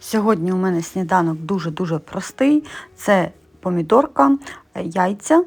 Сьогодні у мене сніданок дуже-дуже простий. Це помідорка, яйця.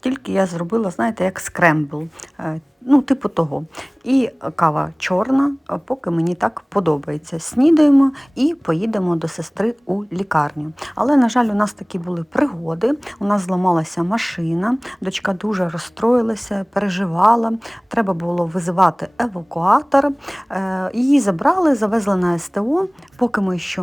Тільки я зробила, знаєте, як скрембл, е, ну, типу того. І кава чорна, е, поки мені так подобається. Снідаємо і поїдемо до сестри у лікарню. Але, на жаль, у нас такі були пригоди. У нас зламалася машина, дочка дуже розстроїлася, переживала. Треба було визивати евакуатор. Е, Її забрали, завезли на СТО. Поки ми ще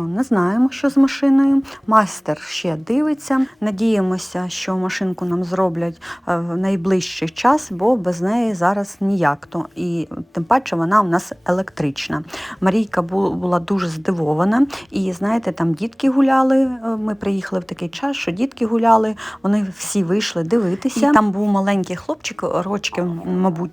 не знаємо, що з машиною. Майстер ще дивиться. Надіємося, що машинку нам зроблять е, в найближчий час, бо без неї зараз ніяк. То і тим паче вона у нас електрична. Марійка була дуже здивована. І знаєте, там дітки гуляли. е, Ми приїхали в такий час, що дітки гуляли. Вони всі вийшли дивитися. І там був маленький хлопчик, рочків, мабуть,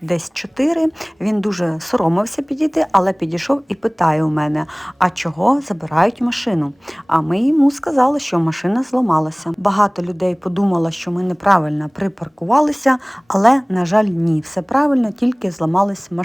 десь чотири. Він дуже соромився підійти, але підійшов і питає у мене: а чого забирають машину? А ми йому сказали, що машина зламалася. Багато людей подумало, що ми неправильно припаркувалися, але на жаль, ні, все правильно, тільки зламалась машина.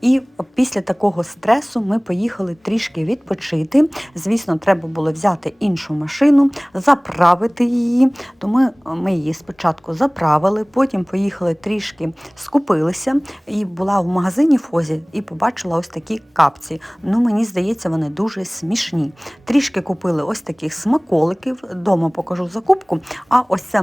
І після такого стресу ми поїхали трішки відпочити. Звісно, треба було взяти іншу машину, заправити її. Тому ми її спочатку заправили, потім поїхали трішки скупилися. І була в магазині Фозі і побачила ось такі капці. Ну, мені здається, вони дуже смішні. Трішки купили ось таких смаколиків. Дома покажу закупку. А ось це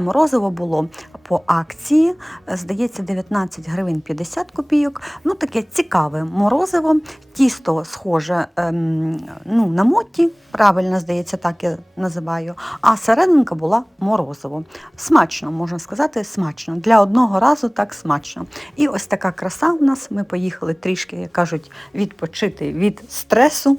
морозиво було по акції. Здається, 19 гривень 50 копійок. Ну, таке цікаве морозиво. Тісто схоже ем, ну, на моті, правильно, здається, так я називаю. А серединка була морозиво. Смачно, можна сказати, смачно. Для одного разу так смачно. І ось така краса у нас. Ми поїхали трішки, як кажуть, відпочити від стресу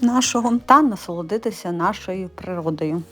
нашого та насолодитися нашою природою.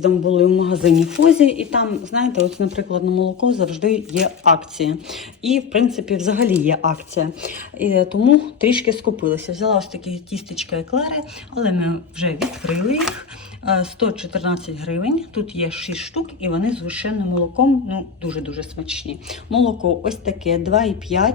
Приїздом були в магазині Фозі, і там, знаєте, ось, наприклад, на молоко завжди є акція. І, в принципі, взагалі є акція. І тому трішки скупилися. Взяла ось такі тістечка еклери, але ми вже відкрили їх. Е, 114 гривень. Тут є 6 штук, і вони з вишенним молоком ну, дуже-дуже смачні. Молоко ось таке 2,5,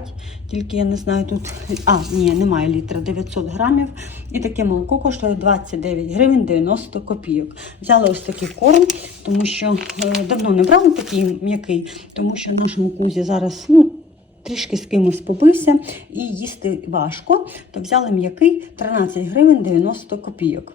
тільки я не знаю тут. А, ні, немає літра, 900 грамів. І таке молоко коштує 29 гривень 90 копійок. Взяла ось такий корм, тому що е, давно не брала такий м'який, тому що нашому кузі зараз. ну, Трішки з кимось побився і їсти важко, то взяли м'який 13 гривень 90 копійок.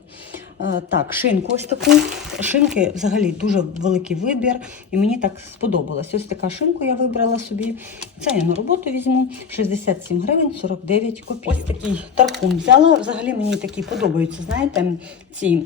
Е, Так, шинку ось таку. Шинки взагалі дуже великий вибір, і мені так сподобалось. Ось така шинку я вибрала собі. Це я на роботу візьму 67 гривень 49 копійок. Ось такий тархун взяла. Взагалі мені такі подобаються, знаєте, ці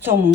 цьому.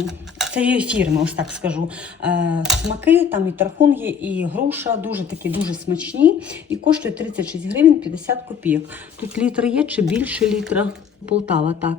Цієї фірми, ось так скажу. Е, смаки, там і тархун є, і груша, дуже такі дуже смачні. І коштує 36 гривень 50 копійок. Тут літр є чи більше літра? Полтава, так.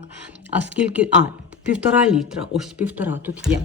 А скільки? А, півтора літра. Ось півтора тут є.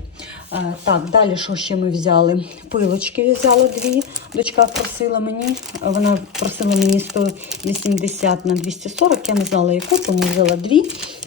Е, так, далі що ще ми взяли? Пилочки взяла дві. Дочка просила мені. Вона просила мені 180 на 240. Я не знала яку, тому взяла дві.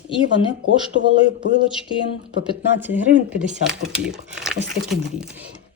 І вони коштували пилочки по 15 гривень 50 копійок. Ось такі дві.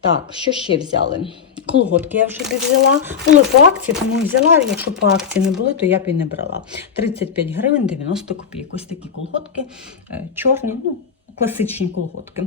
Так, що ще взяли? Колготки я вже взяла. Були по акції, тому взяла. Якщо по акції не були, то я б і не брала. 35 гривень 90 копійок. Ось такі колготки, е, чорні, ну, класичні колготки.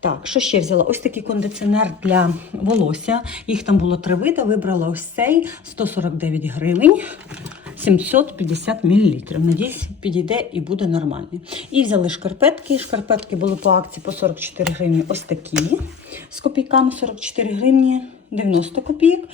Так, що ще взяла? Ось такий кондиціонер для волосся. Їх там було три види. Вибрала ось цей 149 гривень. 750 мл. Надіюсь, підійде і буде нормальний. І взяли шкарпетки. Шкарпетки були по акції по 44 гривні. Ось такі. З копійками 44 гривні 90 копійок.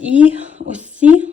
І ось ці.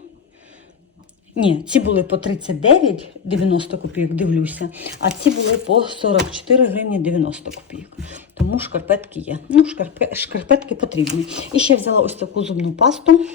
Ні, ці були по 39 90 копійок, дивлюся, а ці були по 44 гривні 90 копійок. Тому шкарпетки є. Ну, шкарпе, шкарпетки потрібні. І ще взяла ось таку зубну пасту.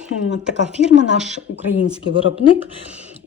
Така фірма, наш український виробник.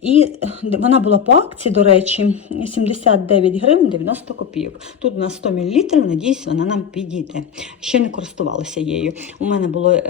І вона була по акції, до речі, 79 гривень 90 копійок. Тут у нас 100 мл, надіюсь, вона нам підійде. Ще не користувалася її. У мене було е,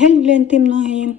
гель для інтимної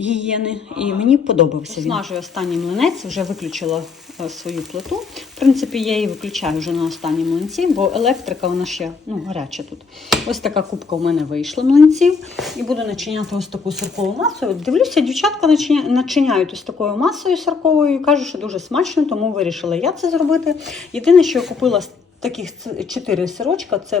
гієни, і мені подобався він. Останній млинець, вже виключила е, свою плиту. В принципі, я її виключаю вже на останній млинці, бо електрика вона ще ну, гаряча тут. Ось така кубка у мене вийшла млинців. І буду начиняти ось таку сиркову масою. Дивлюся, дівчатка начиня- начиняють ось такою масою сирковою і кажуть, що дуже смачно, тому вирішила я це зробити. Єдине, що я купила таких 4 сирочка, це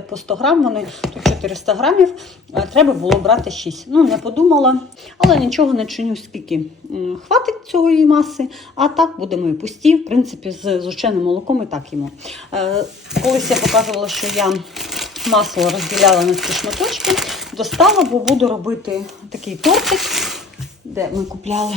по 100 грам, вони тут 400 грамів, е, треба було брати 6. Ну, не подумала, але нічого не чиню, скільки хватить цієї маси, а так будемо і пусті, в принципі, з зученим молоком і так їмо. Е, Колись я показувала, що я масло розділяла на ці шматочки, достала, бо буду робити такий тортик, де ми купляли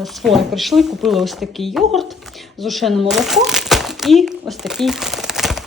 е, сфори прийшли, купили ось такий йогурт, зушене молоко і ось такий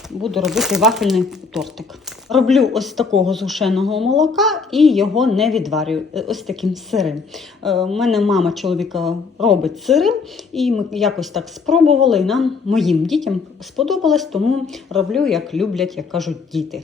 буду робити вафельний тортик. Роблю ось такого зушеного молока і його не відварюю. е, Ось таким сирим. Е, У мене мама чоловіка робить сирим, і ми якось так спробували, і нам, моїм дітям, сподобалось, тому роблю, як люблять, як кажуть діти.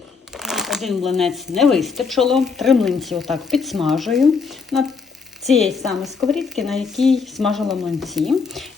Один млинець не вистачило, три млинці отак підсмажую на цієї саме сковорідки, на якій смажила млинці.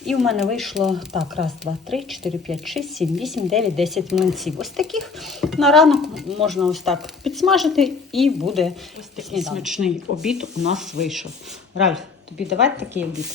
І в мене вийшло так, раз, два, три, чотири, п'ять, шість, сім, вісім, дев'ять, десять млинців. Ось таких на ранок можна ось так підсмажити і буде ось такий смачний обід у нас вийшов. Ральф, тобі давати такий обід?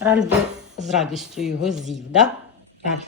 Ральф би з радістю його з'їв, да? Ральф.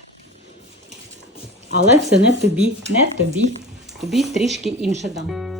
Але це не тобі, не тобі. Тобі трішки інше дам.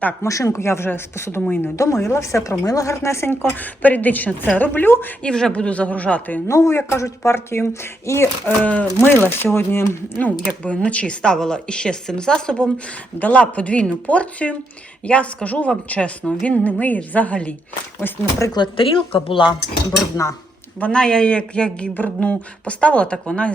Так, машинку я вже з посудомийною домила, все промила гарнесенько. Періодично це роблю і вже буду загружати нову, як кажуть, партію. І е, мила сьогодні, ну, якби вночі ставила іще з цим засобом, дала подвійну порцію. Я скажу вам чесно, він не миє взагалі. Ось, наприклад, тарілка була брудна. Вона, я як, як брудну поставила, так вона і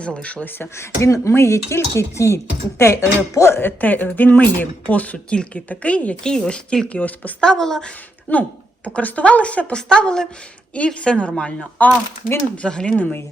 залишилася. Він миє тільки ті, те, е, по, те, він миє посуд тільки такий, який ось тільки ось поставила. Ну, покористувалися, поставили і все нормально. А він взагалі не миє.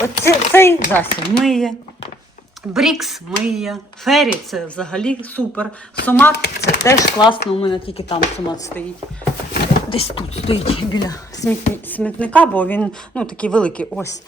Оце, цей засіб миє. Брікс миє, фері це взагалі супер. Сомат це теж класно. У мене тільки там сомат стоїть. Десь тут стоїть біля смітника, бо він ну, такий великий ось.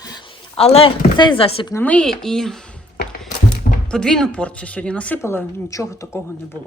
Але цей засіб не миє і подвійну порцію сьогодні насипала, нічого такого не було.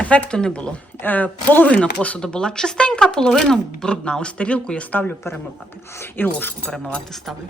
Ефекту не було. Е, половина посуду була чистенька, половина брудна. Ось тарілку я ставлю перемивати. І ложку перемивати ставлю.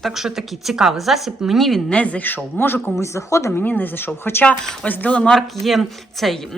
Так що такий цікавий засіб, мені він не зайшов. Може комусь заходить, мені не зайшов. Хоча ось Делемарк є цей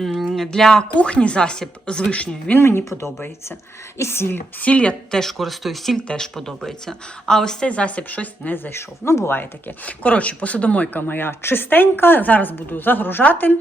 для кухні засіб з вишнею, він мені подобається. І сіль. Сіль я теж користуюсь, сіль теж подобається. А ось цей засіб щось не зайшов. Ну, буває таке. Коротше, посудомойка моя чистенька. Зараз буду загружати.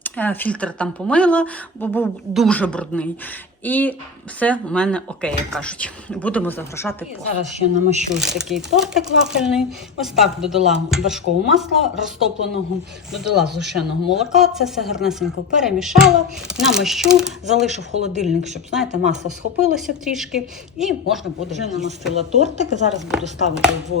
Е, Фільтр там помила, бо був дуже брудний. І все у мене окей, як кажуть. Будемо загружати пост. Зараз ще намащу такий тортик вафельний. Ось так додала вершкового масла розтопленого, додала зушеного молока. Це все гарнесенько перемішала, намащу, залишу в холодильник, щоб знаєте, масло схопилося трішки, і можна буде вже намастила тортик. Зараз буду ставити в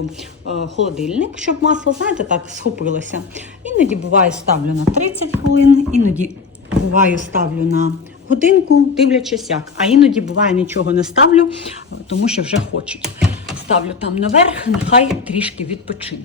е, холодильник, щоб масло, знаєте, так схопилося. Іноді буває ставлю на 30 хвилин, іноді буває ставлю на годинку, дивлячись як. А іноді буває нічого не ставлю, тому що вже хочуть. Ставлю там наверх, нехай трішки відпочине.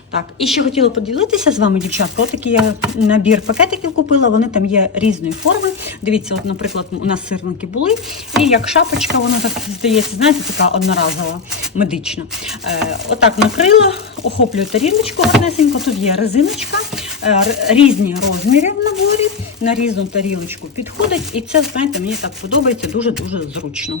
Так, і ще хотіла поділитися з вами, дівчатка. Отакий я набір пакетиків купила. Вони там є різної форми. Дивіться, от, наприклад, у нас сирники були, і як шапочка, вона так здається, знаєте, така одноразова, медична. Е, отак накрила, охоплюю тарілочку гарнесенько. Тут є резиночка, е, різні розміри в наборі, на різну тарілочку підходить. І це, знаєте, мені так подобається дуже-дуже зручно.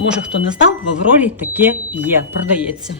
Може, хто не знав, в Аврорі таке є, продається.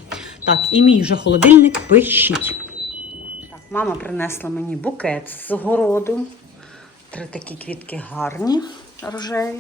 Так, і мій вже холодильник пищить. Так, мама принесла мені букет з городу. Три такі квітки гарні, рожеві.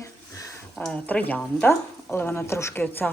Е, Троянда, але вона трошки оця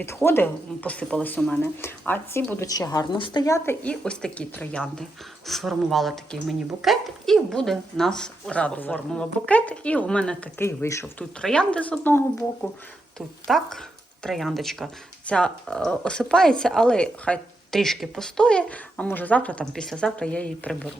відходи посипались у мене. А ці будуть ще гарно стояти. І ось такі троянди. Сформувала такий мені букет і буде нас радувати. Оформила букет, і у мене такий вийшов. Тут троянди з одного боку, тут так, трояндочка. Ця е, осипається, але хай трішки постоє, а може завтра, там післязавтра я її приберу.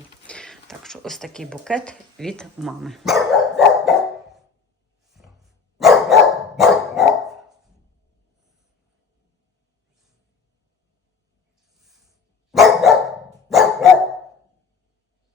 Так що ось такий букет від мами.